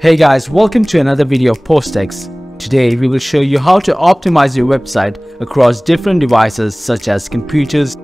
Hey guys, welcome to another video of PostX. Today we will show you how to optimize your website across different devices such as computers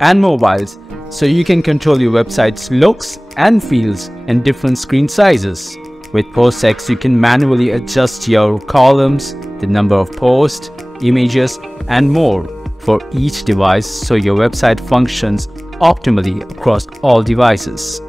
and mobiles so you can control your website's looks and feels in different screen sizes. With PostX you can manually adjust your columns, the number of posts, images and more for each device so your website functions optimally across all devices.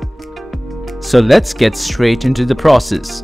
So let's get straight into the process.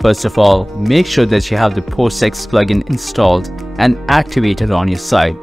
First of all, make sure that you have the PostX plugin installed and activated on your site.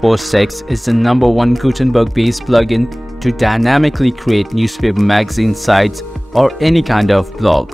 PostX is the number one Gutenberg-based plugin to dynamically create newspaper magazine sites or any kind of blog.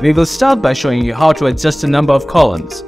We will start by showing you how to adjust the number of columns.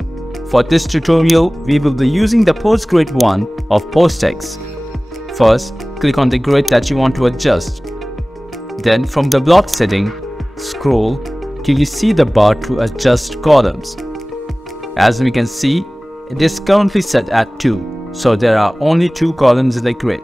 For this tutorial, we will be using the post grid 1 of PostX. First, click on the grid that you want to adjust. Then from the block setting, scroll till you see the bar to adjust columns. As we can see, it is currently set at 2, so there are only 2 columns in the grid.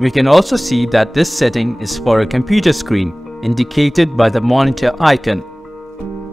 We can also see that this setting is for a computer screen, indicated by the monitor icon.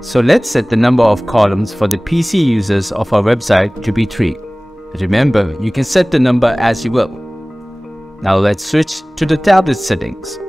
So let's set the number of columns for the PC users of our website to be 3. Remember, you can set the number as you will. Now let's switch to the tablet settings.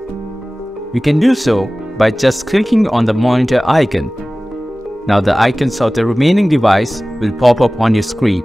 We can do so by just clicking on the monitor icon. Now the icons of the remaining device will pop up on your screen.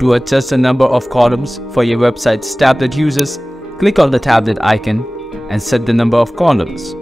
To adjust the number of columns for your website's tablet users, click on the tablet icon and set the number of columns.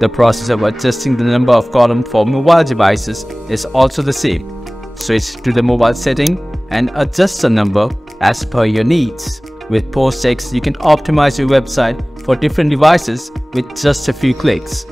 The process of adjusting the number of columns for mobile devices is also the same. Switch to the mobile setting and adjust the number as per your needs. With PostX, you can optimize your website for different devices with just a few clicks.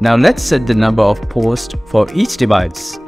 Now let's set the number of posts for each device.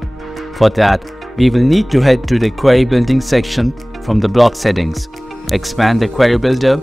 For that, we will need to head to the query building section from the block settings. Expand the query builder.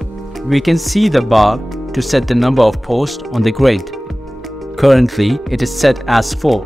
We can see the bar to set the number of posts on the grid. Currently, it is set as 4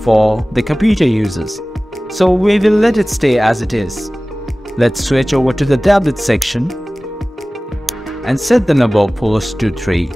for the computer users. So we will let it stay as it is. Let's switch over to the tablet section and set the number of posts to 3.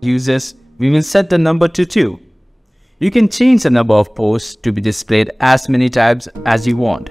Users, we will set the number to 2. You can change the number of posts to be displayed as many times as you want.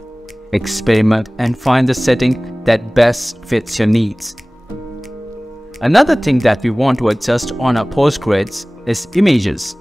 Experiment and find the setting that best fits your needs. Another thing that we want to adjust on our post grids is images.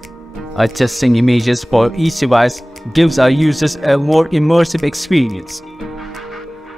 Adjusting images for each device gives our users a more immersive experience.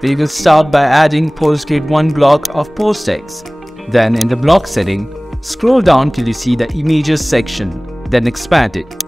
We will start by adding PostGrid 1 block of PostX. Then in the block setting, scroll down till you see the images section, then expand it.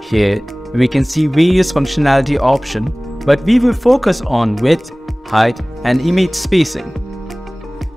Here, we can see various functionality options, but we will focus on width, height and image spacing.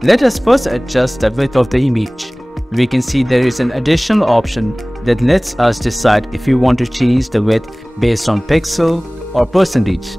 Let us first adjust the width of the image. We can see there is an additional option that lets us decide if we want to change the width based on pixel or percentage.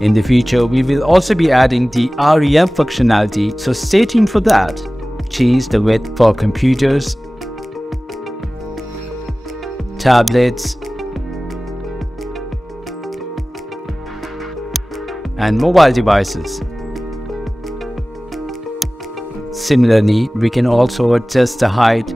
In the future, we will also be adding the REM functionality, so stay tuned for that. Change the width for computers, tablets, and mobile devices. Similarly, we can also adjust the height,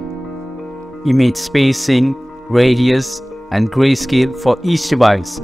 image spacing, radius, and grayscale for each device.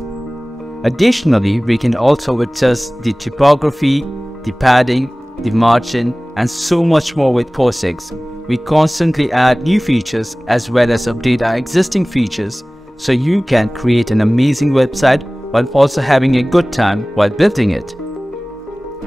Additionally, we can also adjust the typography, the padding, the margin, and so much more with PostX. We constantly add new features as well as update our existing features so you can create an amazing website while also having a good time while building it.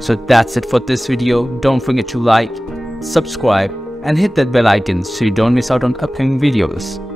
So that's it for this video. Don't forget to like, subscribe, and hit that bell icon so you don't miss out on upcoming videos.